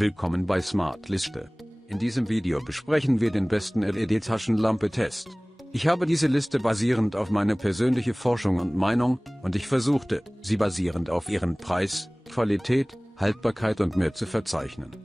Willkommen bei Smart Liste. In diesem Video besprechen wir den besten LED-Taschenlampe-Test. Ich habe diese Liste basierend auf meine persönliche Forschung und Meinung, und ich versuchte, sie basierend auf ihren Preis, Qualität, Haltbarkeit und mehr zu verzeichnen.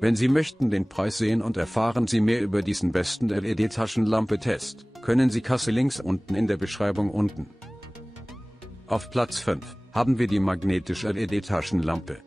Wenn Sie möchten den Preis sehen und erfahren Sie mehr über diesen besten LED-Taschenlampe-Test, können Sie Kasse links unten in der Beschreibung unten. Auf Platz 5 haben wir die magnetische LED-Taschenlampe.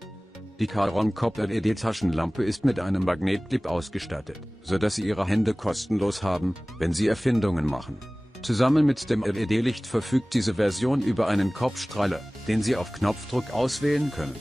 Die Caron Cop LED-Taschenlampe ist mit einem Magnetclip ausgestattet, so dass Sie Ihre Hände kostenlos haben, wenn Sie Erfindungen machen. Zusammen mit dem LED-Licht verfügt diese Version über einen Kopfstrahler, den Sie auf Knopfdruck auswählen können.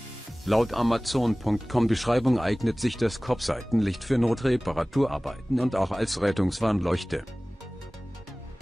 Laut Amazon.com Beschreibung eignet sich das Kopfseitenlicht für Notreparaturarbeiten und auch als Rettungswarnleuchte.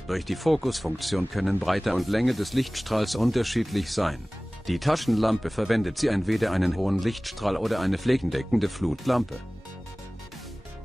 Durch die Fokusfunktion können Breite und Länge des Lichtstrahls unterschiedlich sein. Die Taschenlampe verwendet sie entweder einen hohen Lichtstrahl oder eine flächendeckende Flutlampe.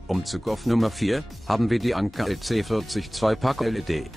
Umzug auf Nummer 4 haben wir die Anker LC40 2-Pack LED.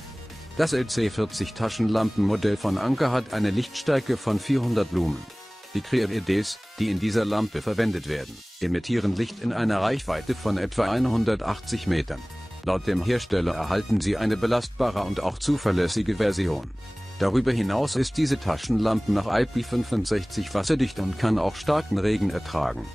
Das LC40 Taschenlampenmodell von Anker hat eine Lichtstärke von 400 Lumen. Die Cree-LEDs, die in dieser Lampe verwendet werden, emittieren Licht in einer Reichweite von etwa 180 Metern. Laut dem Hersteller erhalten sie eine belastbare und auch zuverlässige Version. Darüber hinaus ist diese Taschenlampe nach IP65 wasserdicht und kann auch starken Regen ertragen.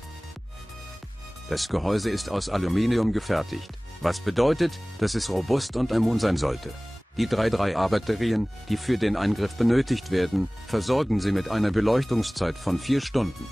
Das Gehäuse ist aus Aluminium gefertigt, was bedeutet, dass es robust und immun sein sollte. Die 3-3A-Batterien, die für den Eingriff benötigt werden, versorgen sie mit einer Beleuchtungszeit von 4 Stunden.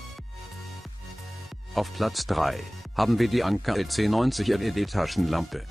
Auf Platz 3 haben wir die Anker LC90 LED-Taschenlampe.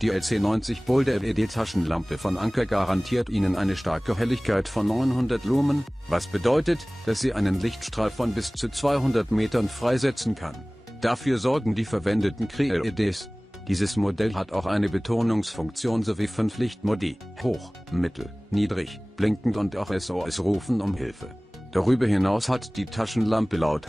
Die LC90 Boulder LED-Taschenlampe von Anker garantiert Ihnen eine starke Helligkeit von 900 Lumen, was bedeutet, dass sie einen Lichtstrahl von bis zu 200 Metern freisetzen kann. Dafür sorgen die verwendeten Cree-LEDs. Dieses Modell hat auch eine Betonungsfunktion sowie fünf Lichtmodi, hoch, mittel, niedrig, blinkend und auch SOS-Rufen um Hilfe. Darüber hinaus hat die Taschenlampe laut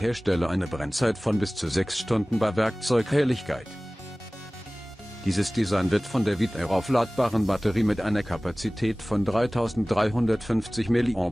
Hersteller eine Brennzeit von bis zu 6 Stunden bei Werkzeughelligkeit. Dieses Design wird von der Vitair aufladbaren Batterie mit einer Kapazität von 3350 mAh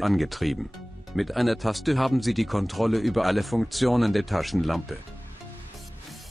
angetrieben. Mit einer Taste haben Sie die Kontrolle über alle Funktionen der Taschenlampe.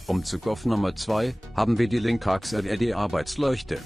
Umzug auf Nummer 2 haben wir die Linkax LED Arbeitsleuchte.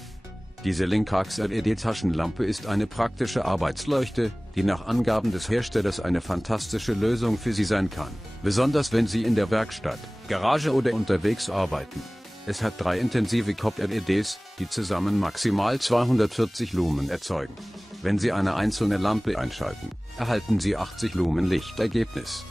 Diese Linkax LED Taschenlampe ist eine praktische Arbeitsleuchte, die nach Angaben des Herstellers eine fantastische Lösung für Sie sein kann, besonders wenn Sie in der Werkstatt, Garage oder unterwegs arbeiten. Es hat drei intensive Cop-LEDs, die zusammen maximal 240 Lumen erzeugen. Wenn Sie eine einzelne Lampe einschalten, erhalten Sie 80 Lumen Lichtergebnis.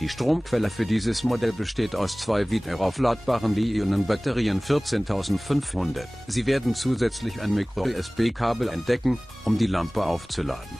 Die Stromquelle für dieses Modell besteht aus zwei wiederaufladbaren Li-Ionen-Batterien 14500. Sie werden zusätzlich ein Micro-USB-Kabel entdecken, um die Lampe aufzuladen.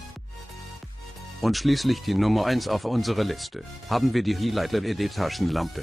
Und schließlich die Nummer 1 auf unserer Liste, haben wir die Highlight LED-Taschenlampe.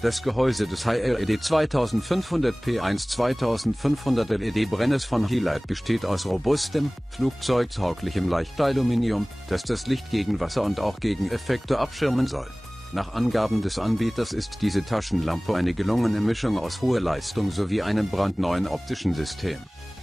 Das Gehäuse des High-LED 2500P1 2500 LED-Brenners von Helight besteht aus robustem, flugzeugtauglichem Leichtaluminium, das das Licht gegen Wasser und auch gegen Effekte abschirmen soll. Nach Angaben des Anbieters ist diese Taschenlampe eine gelungene Mischung aus hoher Leistung sowie einem brandneuen optischen System.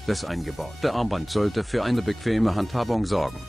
Das eingebaute Armband sollte für eine bequeme Handhabung sorgen.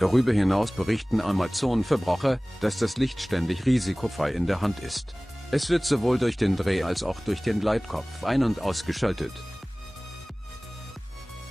Darüber hinaus berichten Amazon-Verbraucher, dass das Licht ständig risikofrei in der Hand ist. Es wird sowohl durch den Dreh- als auch durch den Gleitkopf ein- und ausgeschaltet.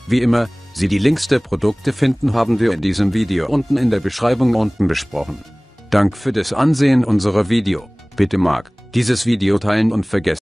Wie immer, Sie die Links der Produkte finden haben wir in diesem Video unten in der Beschreibung unten besprochen. Dank für das Ansehen unserer Video. Bitte mag dieses Video teilen und vergessen